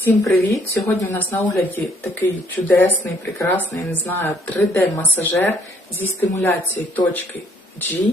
Всім привіт! Сьогодні у нас на огляді такий чудесний, прекрасний, не знаю, 3D-масажер зі стимуляцією точки G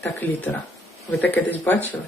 та клітора. Ви таке десь бачили?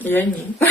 Я ні.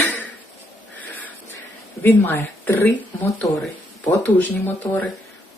Він має три мотори, потужні мотори,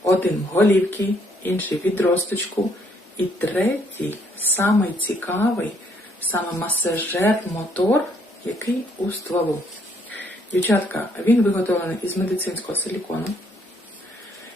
один в голівці, інший відросточку, і третій, самий цікавий, саме масажер-мотор, який у стволу. Дівчатка, він виготовлений із медицинського силікону.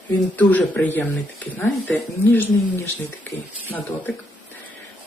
Він дуже приємний такий, знаєте, ніжний, ніжний такий на дотик.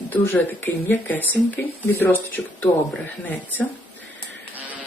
Дуже такий м'якесенький, відросточок добре гнеться.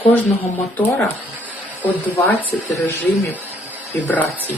Кожного мотора по 20 режимів вібрацій.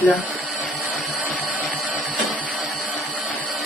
Гляньте.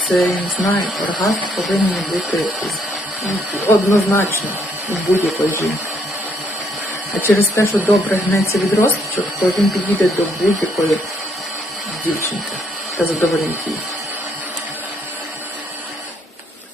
Це, не знаю, оргазм повинен бути однозначно у будь-якої жінки. А через те, що добре гнеться від відросточок, то він підійде до будь-якої дівчинки та задовольнить її.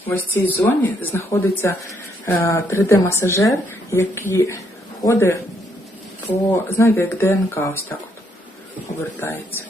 В ось цій зоні знаходиться е, 3D-масажер, який ходить по, знаєте, як ДНК, ось так от обертається.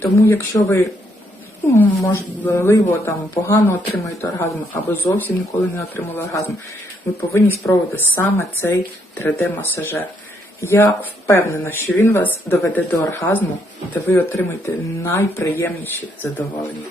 Тому якщо ви ну, можливо там погано отримуєте оргазм або зовсім ніколи не отримали оргазм, ви повинні спробувати саме цей 3D-масажер. Я впевнена, що він вас доведе до оргазму, та ви отримаєте найприємніші задоволення.